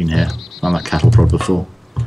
been here. I'm a cattle prod before. Oh,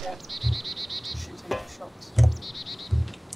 yeah. Shooting.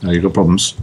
Oh, you got problems?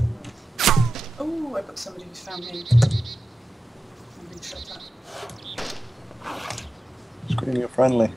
Oh, I've got somebody who's found me. I'm being shot at. Scream you're friendly.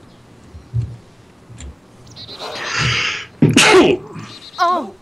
Oh,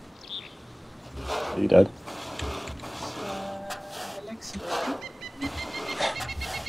Are you dead?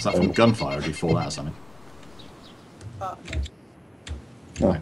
Is that from gunfire Did you fall out or something. Oh, no.